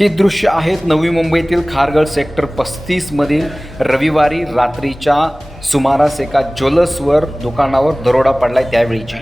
ही दृश्य आहेत नवी मुंबईतील खारगड सेक्टर पस्तीसमधील रविवारी रात्रीच्या सुमारास एका ज्वेलर्सवर दुकानावर दरोडा पडलाय त्यावेळीची.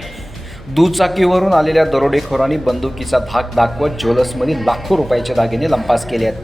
दुचाकीवरून आलेल्या दरोडेखोरांनी बंदुकीचा धाक दाखवत ज्वेलर्समधील लाखो रुपयाचे दागिने लंपास केले आहेत.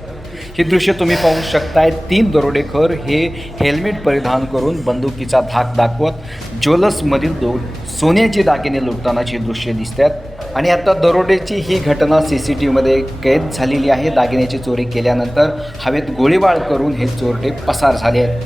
हे दृश्य तुम्ही पाहू शकताय तीन दरोडेखोर हे हेल्मेट परिधान करून बंदुकीचा धाक दाखवत ज्वेलर्समधील दो सोन्याचे दागिने लुटतानाची दिसत आहेत आणि आता दरोडेची ही घटना सी सी टी व्हीमध्ये कैद झालेली आहे. दागिन्याची चोरी केल्यानंतर हवेत गोळीबार करून हे चोरटे पसार झाले आहेत.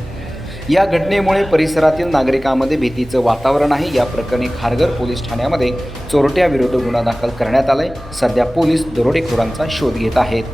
या घटनेमुळे परिसरातील नागरिकांमध्ये भीतीचं वातावरण आहे. या प्रकरणी खारघर पोलीस ठाण्यामध्ये चोरट्याविरुद्ध गुन्हा दाखल करण्यात आलाय. सध्या पोलीस दरोडेखोरांचा शोध घेत आहेत.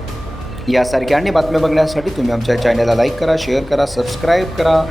यासारख्या अन्य बातम्या बघण्यासाठी तुम्ही आमच्या चॅनलला लाईक करा शेअर करा सबस्क्राईब करा.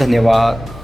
धन्यवाद.